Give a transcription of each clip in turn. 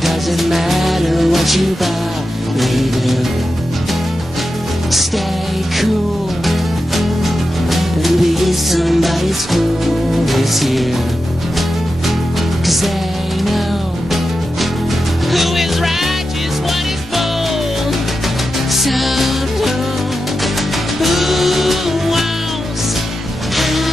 Doesn't matter what you buy, leave will stay.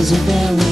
Mas um belo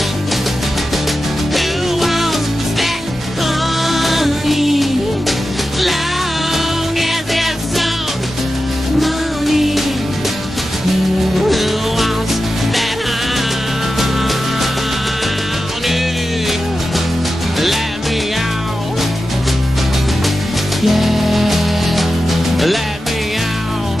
Let me out.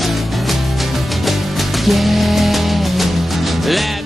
Yeah. Let